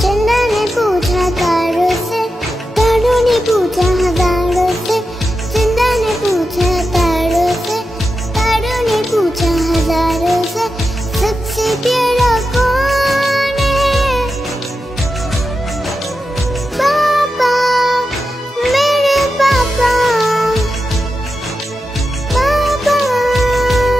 Chennai.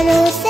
I'm not ser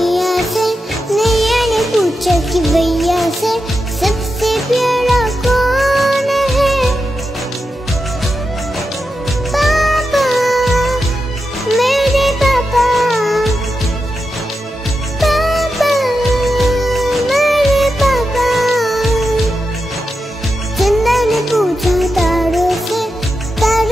不走的。